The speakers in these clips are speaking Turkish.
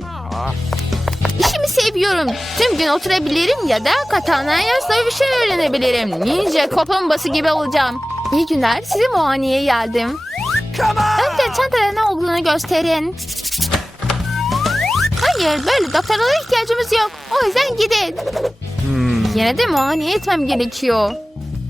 değil. İşimi seviyorum. Tüm gün oturabilirim ya da katanaya dövüşü öğrenebilirim. Ninja kaplumbağası gibi olacağım. İyi günler. Size muayeneye geldim. Önce çantada ne olduğunu gösterin. Hayır, böyle doktorlara ihtiyacımız yok. O yüzden gidin. Yine de muayene etmem gerekiyor.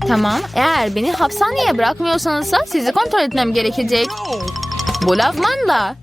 Tamam, eğer beni hapishaneye bırakmıyorsanız sizi kontrol etmem gerekecek. Bu lavmanla.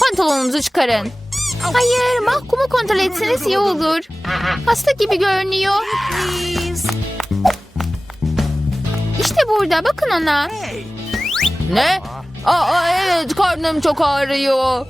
Pantolonunuzu çıkarın. Hayır, mahkumu kontrol etseniz iyi olur. Hasta gibi görünüyor. İşte burada, bakın ona. Ne? Aa evet, karnım çok ağrıyor.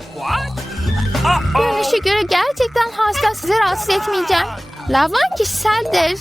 Görünüşe göre gerçekten hasta, sizi rahatsız etmeyeceğim. Lavman kişiseldir.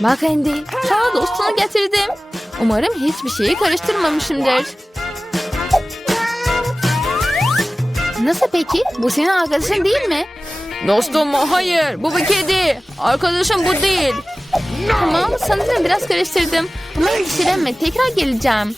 Bak Andy, sana dostunu getirdim. Umarım hiçbir şeyi karıştırmamışımdır. Nasıl peki? Bu senin arkadaşın değil mi? Dostum hayır. Bu bir kedi. Arkadaşım bu değil. Tamam sanırım biraz karıştırdım. Ama endişelenme tekrar geleceğim.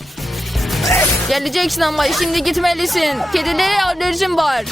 Geleceksin ama şimdi gitmelisin. Kedilere alerjim var.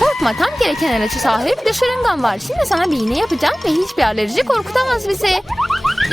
Korkma tam gereken ilaça sahip bir şırıngan var. Şimdi sana bir iğne yapacağım ve hiçbir alerji korkutamaz bizi.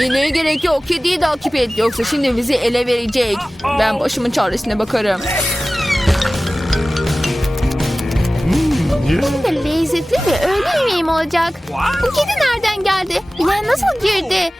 İğneye gerek yok. Kediyi takip et. Yoksa şimdi bizi ele verecek. Ben başımın çaresine bakarım. Şimdi lezzetli ve öğle yemeğim olacak. Bu kedi nereden geldi? Bina nasıl girdi?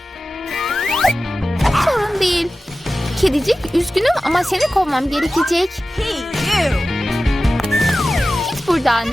Sorun değil. Kedicik üzgünüm ama seni kovmam gerekecek. Git buradan.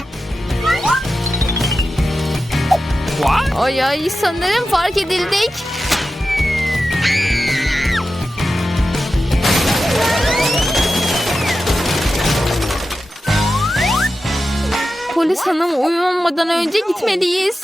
Ay ay sanırım fark edildik. Polis hanım uyanmadan önce gitmeliyiz.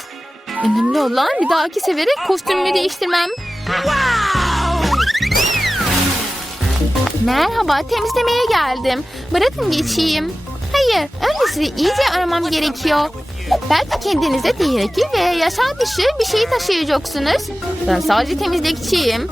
Önemli olan bir dahaki sefere kostümümü değiştirmem. Merhaba, temizlemeye geldim. Bırakın geçeyim. Hayır, önce sizi iyice aramam gerekiyor. Belki kendinize tehlikeli ve yaşam dışı bir şey taşıyacaksınız. Ben sadece temizlikçiyim.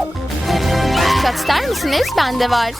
Dikkat ister misiniz? Bende var.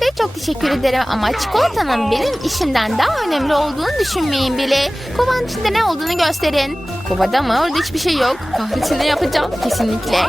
Be çok teşekkür ederim ama çikolatanın benim işimden daha önemli olduğunu düşünmeyin bile. Kovanın içinde ne olduğunu gösterin. Kovada mı? Orada hiçbir şey yok. Kahvesini yapacağım kesinlikle.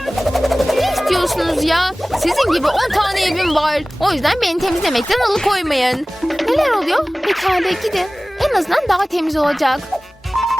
Ne istiyorsunuz ya? Sizin gibi 10 tane evim var. O yüzden beni temizlemekten alıkoymayın. Neler oluyor? Pekala gidin. En azından daha temiz olacak.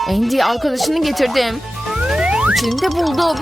Andy arkadaşını getirdim. Üçünü de buldum.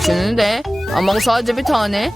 Üçünü de. Ama sadece bir tane.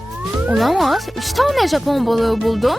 Olamaz. Üç tane Japon balığı buldum.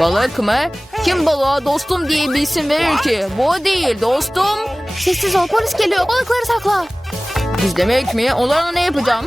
Balık mı? Kim balığa dostum diye bir isim verir ki? Bu değil dostum. Sessiz ol polis geliyor balıkları sakla. Gizlemek mi? Onlarla ne yapacağım?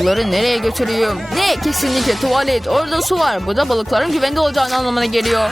Onları nereye götürüyorum? Ne? Kesinlikle tuvalet. Orada su var. Bu da balıkların güvende olacağını anlamına geliyor.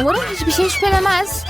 Umarım hiçbir şey şüphelemez.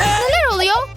Neler oluyor?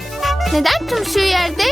Neden tüm su yerde?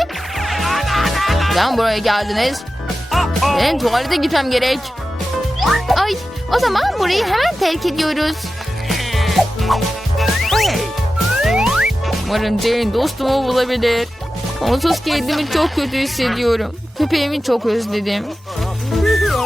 Neden buraya geldiniz? Benim tuvalete gitmem gerek. Ay o zaman burayı hemen terk ediyoruz. Umarım Jane dostumu bulabilir. Onsuz kendimi çok kötü hissediyorum. Köpeğimi çok özledim.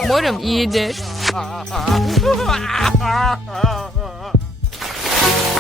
Umarım iyidir.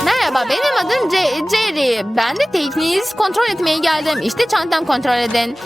Merhaba benim adım Ce- Jerry. Ben de tekniğinizi kontrol etmeye geldim. İşte çantam kontrol edin.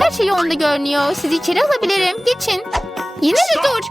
Her şey yolunda görünüyor. Sizi içeri alabilirim. Geçin. Yine de dur.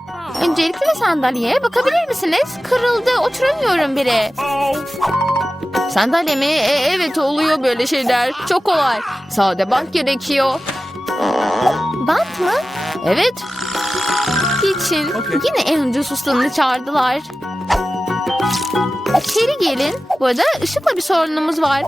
Öncelikle sandalyeye bakabilir misiniz? Kırıldı. Oturamıyorum bile. Sandalye mi? E, evet oluyor böyle şeyler. Çok kolay. Sade bant gerekiyor. Bant mı? Evet. Geçin. Yine en ucuz ustanını çağırdılar. İçeri gelin. Bu arada ışıkla bir sorunumuz var.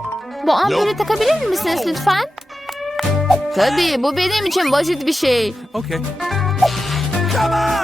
Bu ampulü takabilir misiniz lütfen? Tabii bu benim için basit bir şey. Okay.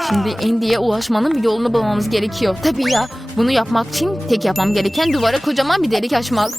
Şimdi Andy'ye ulaşmanın bir yolunu bulmamız gerekiyor. Tabii ya. Bunu yapmak için tek yapmam gereken duvara kocaman bir delik açmak.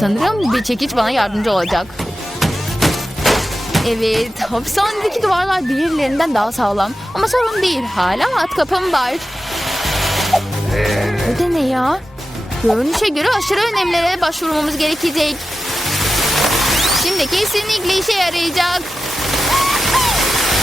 Sanırım bir çekiç bana yardımcı olacak. Evet, hapishanedeki duvarlar diğerlerinden daha sağlam. Ama sorun değil, hala alt kapım var. Bu da ne ya? Görünüşe göre aşırı önemlere başvurmamız gerekecek. Şimdi kesinlikle işe yarayacak.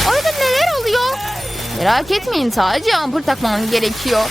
Orada neler oluyor? Merak etmeyin sadece ampul takmanız gerekiyor.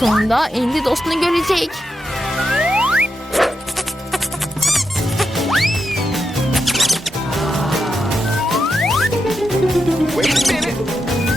Sonunda Andy dostunu görecek.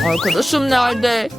Arkadaşım nerede?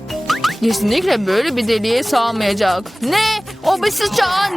Kesinlikle böyle bir deliğe sağmayacak. Ne? O bir sıçan.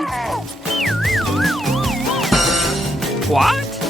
What?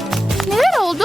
Neler oldu?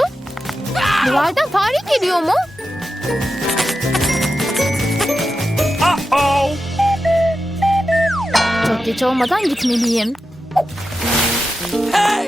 Duvardan fare geliyor mu? Uh-oh. Çok geç olmadan gitmeliyim.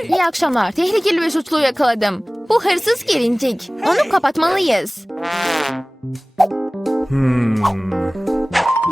İyi akşamlar. Tehlikeli bir suçluyu yakaladım. Bu hırsız gelincik. Onu kapatmalıyız.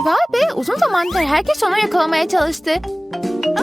Vay be uzun zamandır herkes onu yakalamaya çalıştı.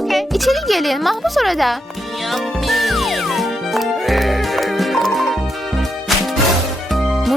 Okay. İçeri gelin mahpus orada.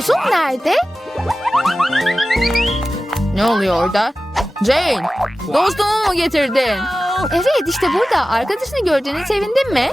Muzum nerede? Ne oluyor orada? Jane, dostumu mu getirdin? Evet işte burada. Arkadaşını gördüğüne sevindin mi?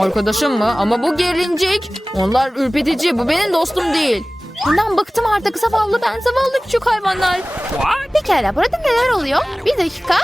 Arkadaşım mı? Ama bu gerincik. Onlar ürpetici. Bu benim dostum değil. Bundan bıktım artık zavallı ben zavallı küçük hayvanlar. Pekala burada neler oluyor? Bir dakika.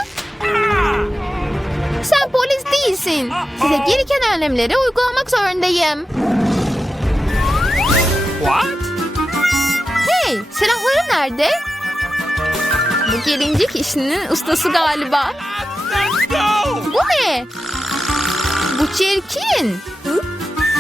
Sen polis değilsin. Size gereken önlemleri uygulamak zorundayım. Silahları nerede? Bu gelincik işinin ustası galiba. Bu ne? Bu çirkin.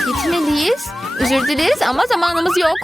Gitmeliyiz. Özür dileriz ama zamanımız yok.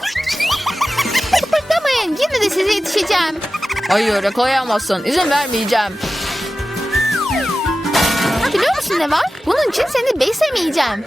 Kıpırdamayın. Yine de size yetişeceğim. Hayır yakalayamazsın. İzin vermeyeceğim. Biliyor musun ne var? Bunun için seni beslemeyeceğim.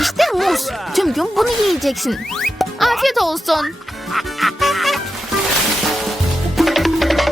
İşte muz. Tüm gün bunu yiyeceksin. Afiyet olsun.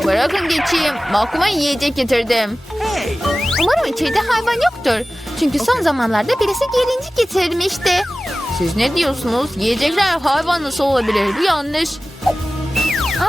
Bırakın geçeyim. Mahkuma yiyecek getirdim. Hey! Umarım içeride hayvan yoktur. Çünkü son zamanlarda birisi gelincik getirmişti. Siz ne diyorsunuz? Yiyecekler hayvan nasıl olabilir? Bu yanlış.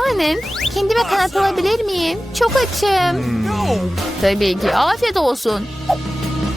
Aynen. Kendime kanat alabilir miyim? Çok açım. No! Tabii ki. Afiyet olsun.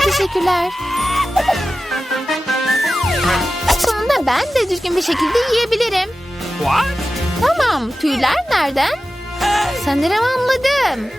Teşekkürler. Sonunda ben de düzgün bir şekilde yiyebilirim. What? Tamam. Tüyler nereden? Sanırım anladım.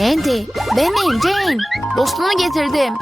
Andy, benim Jane. Dostunu getirdim.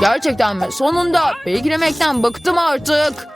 Gerçekten mi? Sonunda. Beklemekten bıktım artık.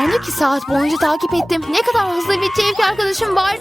12 saat boyunca takip ettim. Ne kadar hızlı bir çevik arkadaşım var.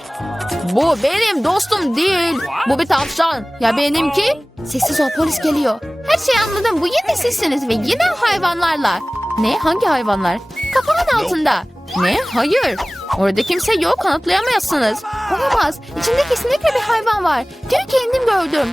Bu benim dostum değil. Bu bir tavşan. Ya benimki? Sessiz ol polis geliyor. Her şeyi anladım. Bu yine sizsiniz ve yine hayvanlarla. Ne? Hangi hayvanlar? Kapağın altında. Ne? Hayır. Orada kimse yok. Kanıtlayamazsınız. Olamaz. İçinde kesinlikle bir hayvan var. Dün kendim gördüm.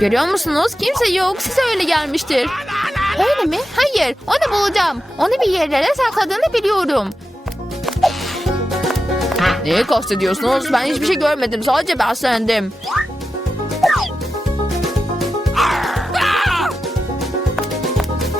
Görüyor musunuz? Kimse yok. Size öyle gelmiştir. Öyle mi? Hayır. Onu bulacağım. Onu bir yerlere sakladığını biliyorum. Neyi kastediyorsunuz? Ben hiçbir şey görmedim. Sadece beslendim.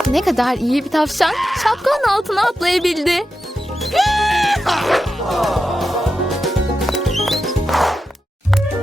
Ne kadar iyi bir tavşan. Şapkanın altına atlayabildi.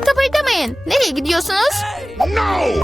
Kıpırdamayın. Nereye gidiyorsunuz? No!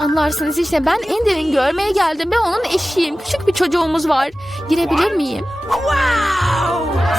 Anlarsınız işte ben Ender'in görmeye geldim ve onun eşiyim. Küçük bir çocuğumuz var. Girebilir miyim?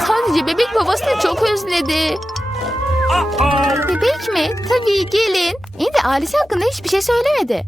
Sadece bebek babasını çok özledi. Bebek mi? Tabii gelin. Andy ailesi hakkında hiçbir şey söylemedi.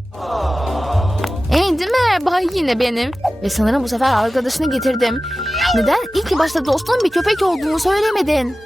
Merhaba yine benim. Ve sanırım bu sefer arkadaşını getirdim. Neden ilk başta dostun bir köpek olduğunu söylemedin?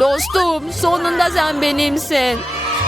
Dostum sonunda sen benimsin.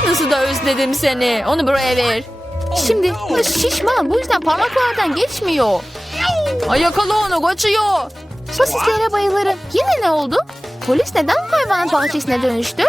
Nasıl da özledim seni. Onu buraya ver. Şimdi şişman bu yüzden parmaklardan geçmiyor. Ay yakala onu kaçıyor. Sosislere bayılırım. Yine ne oldu? Polis neden hayvan bahçesine dönüştü?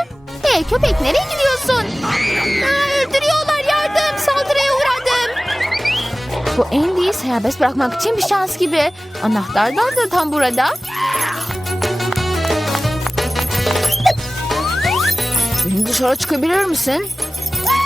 Hey köpek nereye gidiyorsun? Aa, öldürüyorlar yardım saldırıya. Bu Andy'yi serbest bırakmak için bir şans gibi. Anahtar da tam burada. Beni dışarı çıkabilir misin?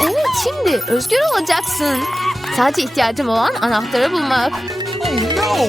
Evet şimdi özgür olacaksın. Sadece ihtiyacım olan anahtarı bulmak. Oh!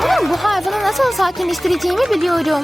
Sanırım bu hayvanı nasıl sakinleştireceğimi biliyorum.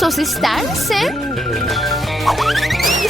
Sos ister misin?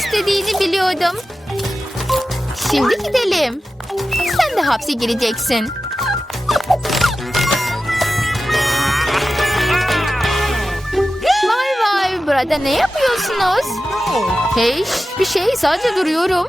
İstediğini biliyordum. Şimdi gidelim. Sen de hapse gireceksin. Vay vay burada ne yapıyorsunuz? Hey bir şey sadece duruyorum.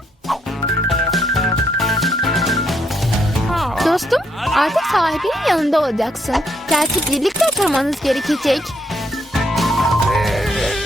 Dostum artık sahibinin yanında olacaksın. Belki birlikte oturmanız gerekecek.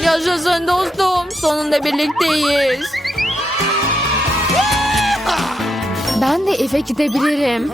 Yaşasın dostum. Sonunda birlikteyiz. Ben de eve gidebilirim.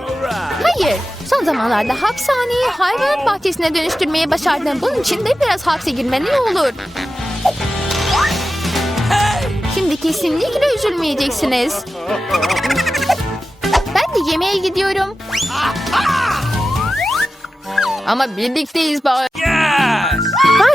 Hayır. Son zamanlarda hapishaneyi hayvanat bahçesine dönüştürmeyi başardın. Bunun için de biraz hapse girmen olur. Şimdi kesinlikle üzülmeyeceksiniz. Ben de yemeğe gidiyorum. Ama birlikteyiz bari.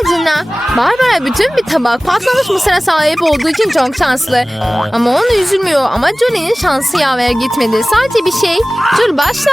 Canına. Barbara bütün bir tabak patlamış mısıra sahip olduğu için çok şanslı. Ama onu üzülmüyor. Ama Julie'nin şansı yaver gitmedi. Sadece bir şey. Julie başla.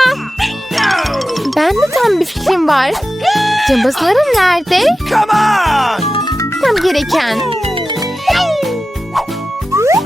Ben de tam bir fikrim var. Cımbızların nerede? Tam gereken.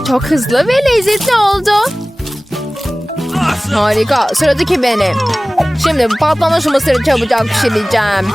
Çok hızlı ve lezzetli oldu. Harika. Sıradaki benim. Şimdi patlamış mısırı çabucak pişireceğim.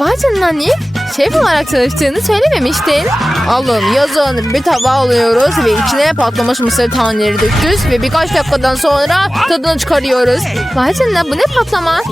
Vay canına Nick. Şef olarak çalıştığını söylememiştin. Alın yazın bir tabağa alıyoruz ve içine patlamış mısır taneleri döküyoruz ve birkaç dakikadan sonra tadını çıkarıyoruz. Vay canına bu ne patlama?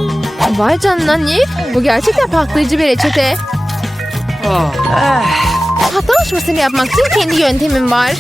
Vay canına Nick. Bu gerçekten patlayıcı bir reçete. Patlamış mısır yapmak için kendi yöntemim var.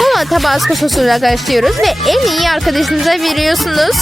Bunu tabasco sosuyla karıştırıyoruz ve en iyi arkadaşınıza veriyorsunuz.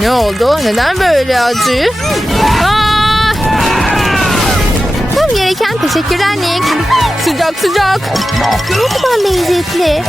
Ne oldu? Neden böyle acı? Aa! Tam gereken teşekkürler Nick. Sıcak sıcak. Ne kadar lezzetli.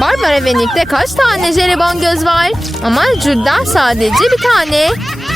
Barbara ve Nick'te kaç tane jelibon göz var? Ama Jude'da sadece bir tane.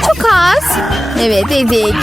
Çok az. Evet dedik.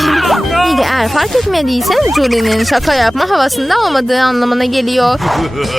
Nick eğer fark etmediysen Julie'nin şaka yapma havasında olmadığı anlamına geliyor.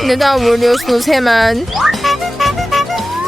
Neden vuruyorsunuz hemen?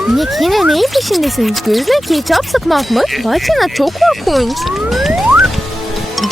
Nick yine neyin peşindesiniz? Gözüne ketçap sıkmak mı? Vay canına çok korkunç.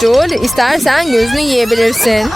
Joel istersen gözünü yiyebilirsin.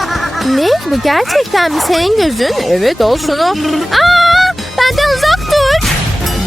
Ne? Bu gerçekten mi senin gözün? Evet al şunu. Aa, benden uzak dur.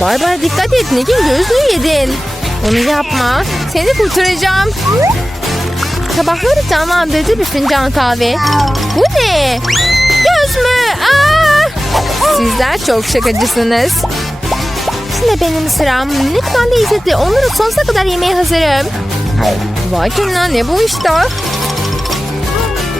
Barbara dikkat et Nick'in gözünü yedin. Onu yapma. Seni kurtaracağım. Sabahları canlandırıcı bir fincan kahve. Bu ne? Göz mü? Aa! Sizler çok şakacısınız. Şimdi benim sıram. Ne kadar lezzetli. Onları sonsuza kadar yemeye hazırım. Vay canına ne bu işte?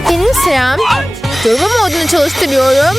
Benim sıram. Turbo modunu çalıştırıyorum.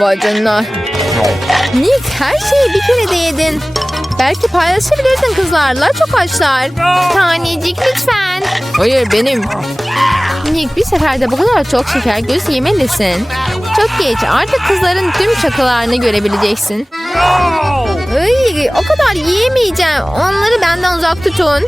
Vay canına. Nick her şeyi bir kere de yedin. Belki paylaşabilirsin kızlarla. Çok açlar. Tanecik lütfen. Hayır benim. Nick bir seferde bu kadar çok şeker göz yemelisin. Çok geç artık kızların tüm şakalarını görebileceksin. Ay, o kadar yiyemeyeceğim. Onları benden uzak tutun.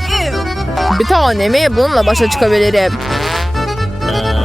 Bir tanemi bununla başa çıkabilirim.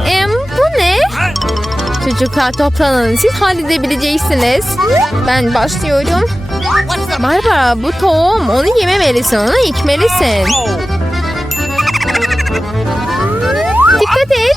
Em, bu ne? Çocuklar toplanın. Siz halledebileceksiniz. Ben başlıyorum. Barbara bu tohum. Onu yememelisin. Onu ekmelisin. Oh! Dikkat et.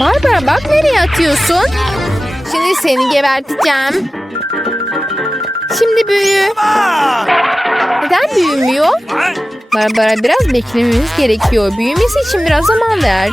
Barbara bak nereye atıyorsun. Şimdi seni geberteceğim. Şimdi büyü. Neden büyümüyor? Barbara biraz beklememiz gerekiyor. Büyümesi için biraz zaman ver.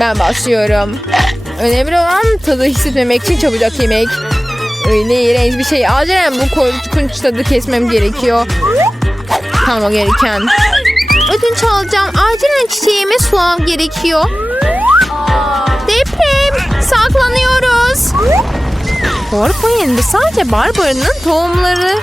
Ben başlıyorum. Önemli olan tadı hissetmemek için çabucak yemek. Öyle iğrenç bir şey. Acilen bu korkunç tadı kesmem gerekiyor. Tamam gereken. Ödünç alacağım. Acilen çiçeğime sulam gerekiyor. Deprem. Saklanıyoruz. Korkmayın. Bu sadece Barbara'nın tohumları.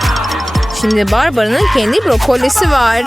Şimdi Barbara'nın kendi brokolisi var.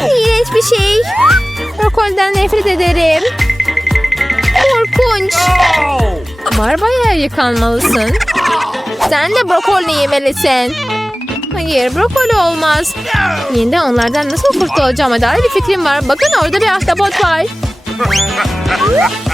İğrenç bir şey. Brokolden nefret ederim. Korkunç. No! Barbara yıkanmalısın. Sen de brokoli yemelisin. Hayır brokoli olmaz. Yeniden onlardan nasıl kurtulacağıma dair bir fikrim var. Bakın orada bir ahtapot var.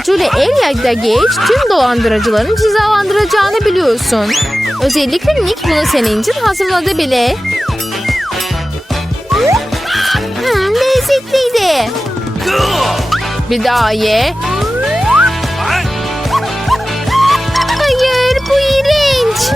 Julie Elyak'da geç tüm dolandırıcıların cezalandıracağını biliyorsun. Özellikle Nick bunu senin için hazırladı bile. Hmm, lezzetliydi. Bir daha ye. Hayır bu iğrenç.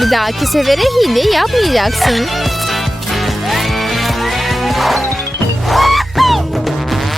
Bir dahaki sefere hile yapmayacaksın.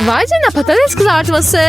Vay canına patates kızartması.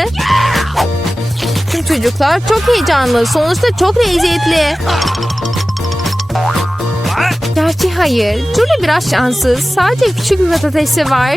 Tüm çocuklar çok heyecanlı. Sonuçta çok lezzetli. Gerçi hayır. Julie biraz şanssız. Sadece küçük bir patatesi var.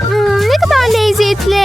Hmm, ne kadar lezzetli.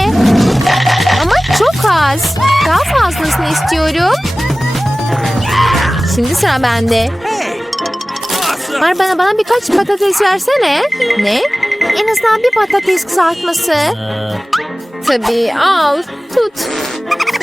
Ama çok az. Daha fazlasını istiyorum. Şimdi sıra bende. Var bana bana birkaç patates versene. Ne? En azından bir patates kızartması. Tabii al. Tut.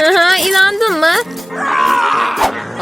Aha, inandın mı?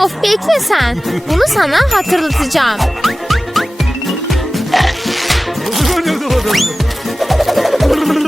Of bekle sen. Bunu sana hatırlatacağım.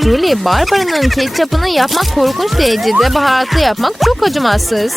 Julie, Barbara'nın ketçapını yapmak korkunç derecede baharatlı yapmak çok acımasız.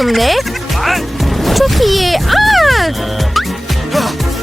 What? Çok iyi. Aa!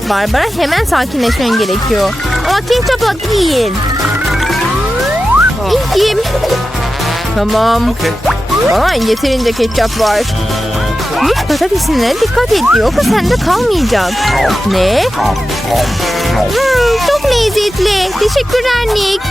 Barbara hemen sakinleşmen gerekiyor. Ama ketçapla değil. İyiyim. Tamam. Okay. Bana yeterince ketçap var. Nick patatesine dikkat et yoksa sende kalmayacak. Ne? Hmm, çok lezzetli. Teşekkürler Nick.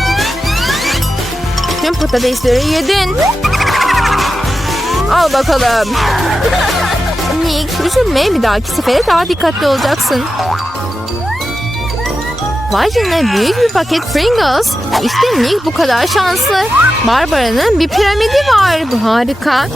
Tüm patatesleri yedin. Al bakalım. Nick üzülme bir dahaki sefere daha dikkatli olacaksın. Vay canına büyük bir paket Pringles. İşte Nick bu kadar şanslı. Barbara'nın bir piramidi var. Bu harika.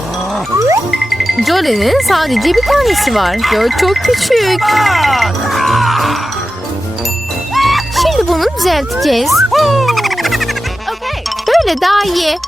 Jolie'nin sadece bir tanesi var. Ve o çok küçük. Şimdi bunu düzelteceğiz. Böyle daha iyi.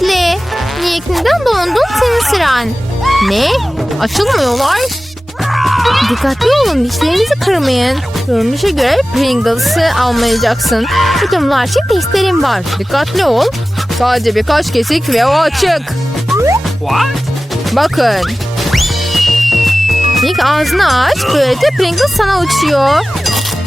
Lezzetli. Nick neden dondun senin sıran? Ne? Açılmıyorlar. Dikkatli olun dişlerinizi kırmayın. Görünüşe göre Pringles'ı almayacaksın. Bu durumlar için testlerim var. Dikkatli ol. Sadece birkaç kesik ve o açık. What? Bakın. Nick ağzını aç. Böylece Pringles sana uçuyor.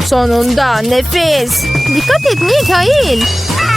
Sonunda nefes. Dikkat et Nick hayır.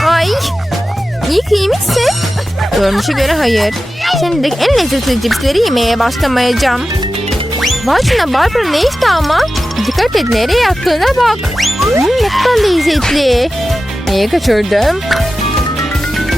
Ay. Nick iyi misin? Görünüşe göre hayır. Şimdi en lezzetli cipsleri yemeye başlamayacağım. Canına Barbara ne işte ama? Dikkat et nereye yattığına bak. Hmm, ne kadar lezzetli. Neyi kaçırdım?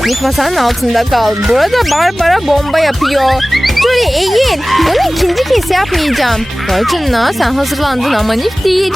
Nick masanın altında kal. Burada Barbara bomba yapıyor. Julie eğil. Bunu ikinci kez yapmayacağım. Canına sen hazırlandın ama Nick değil.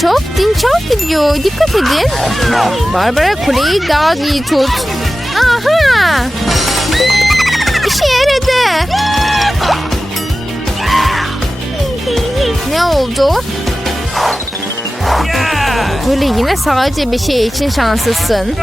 Çok din çok gidiyor. Dikkat edin. Barbara kuleyi daha iyi tut. Aha. İşe yaradı. Ne oldu? Julie yine sadece bir şey için şanslısın.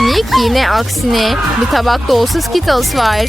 Nick yine aksine bir tabak dolusu Skittles var.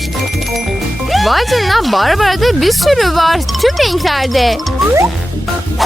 Vay canına Barbara'da bir sürü var. Tüm renklerde.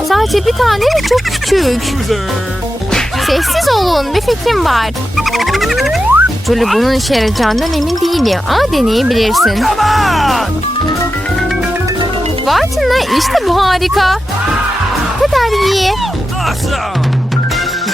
Sadece bir tane de çok küçük. Sessiz olun bir fikrim var. Julie bunun işe yarayacağından emin değilim ama deneyebilirsin. Vay canına işte bu harika. Kadar iyi.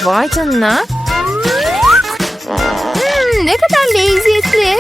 Vay canına. Hmm, ne kadar lezzetli.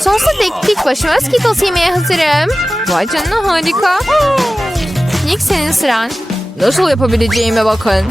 Sonsuza dek tek başıma Skittles yemeye hazırım. Vay canına harika. Nick senin sıran. Nasıl yapabileceğime bakın.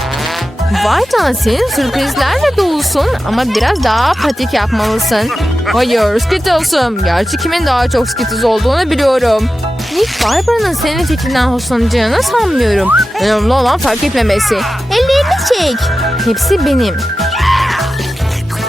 Vay canına senin sürprizlerle dolusun ama biraz daha patik yapmalısın. Hayır Skittles'ım. Gerçi kimin daha çok Skittles olduğunu biliyorum. Nick Barbara'nın senin fikrinden hoşlanacağını sanmıyorum. Önemli olan fark etmemesi. Ellerini çek. Hepsi benim.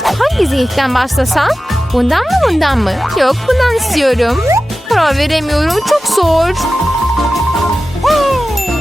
Hangi zevkten başlasam? Bundan mı bundan mı? Yok bundan istiyorum. Karar veremiyorum çok zor.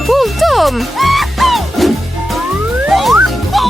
Buldum.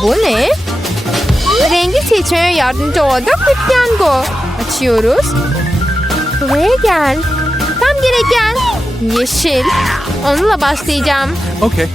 Bu ne? Rengi seçmeye yardımcı olacak bir piyango. Açıyoruz. Buraya gel. Tam gereken. Yeşil. Onunla başlayacağım. Okay.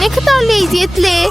Ne kadar lezzetli.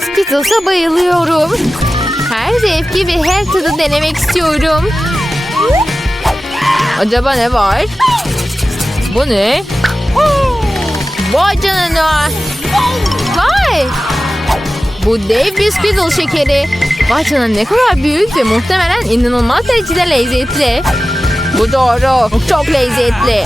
Skittles'a bayılıyorum. Her zevki ve her tadı denemek istiyorum. Acaba ne var? Bu ne? Vay canına. Vay. Bu dev bir Skittle şekeri. Vay canına ne kadar büyük ve muhtemelen inanılmaz derecede lezzetli. Bu doğru. Çok lezzetli.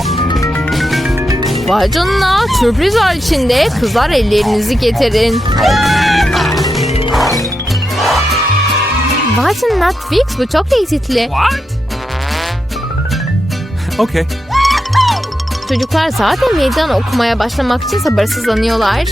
Vay canına sürpriz var içinde. Kızlar ellerinizi getirin. Vay canına Twix bu çok lezzetli. What? Okay. Çocuklar zaten meydan okumaya başlamak için sabırsızlanıyorlar.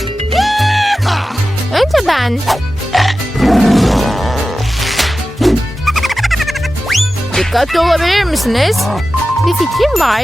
Önce ben. Dikkatli olabilir misiniz? Bir fikrim var.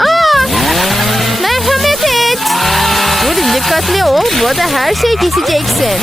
Aa, merhamet et. Burada dikkatli ol. Burada her şeyi keseceksin.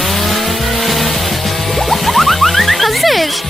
Hazır.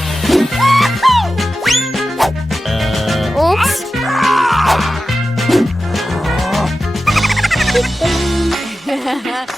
Ups.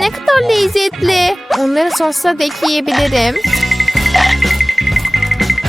ne kadar lezzetli. Onları sonsuza dek yiyebilirim.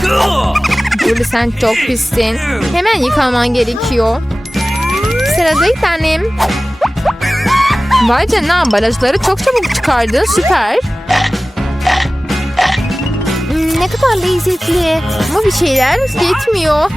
Cool. Burada sen çok pissin. Hemen yıkaman gerekiyor. Sıradaki tanem. Vay canına ambalajları çok çabuk çıkardın. Süper. Hmm, ne kadar lezzetli. Ama bir şeyler yetmiyor.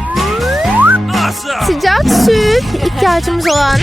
Sıcak süt ihtiyacımız olan.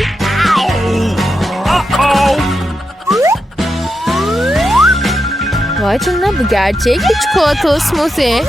Vay canına bu gerçek bir çikolatalı smoothie.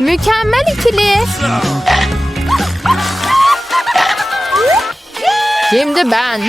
Mükemmel ikili. Şimdi ben.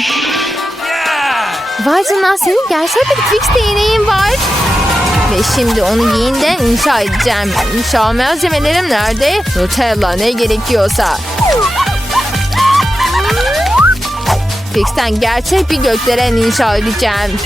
Vay canına senin gerçek bir Twix değneğin var. Ve şimdi onu yeniden inşa edeceğim. İnşa malzemelerim nerede? Nutella ne gerekiyorsa. Twix'ten gerçek bir gökdelen inşa edeceğim.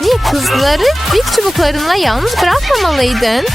Niye kızları Twix çubuklarınla yalnız bırakmamalıydın?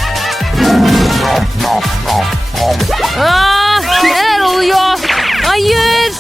Ah, neler oluyor? Hayır.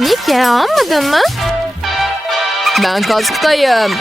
Nick yara almadın mı? Ben kasktayım.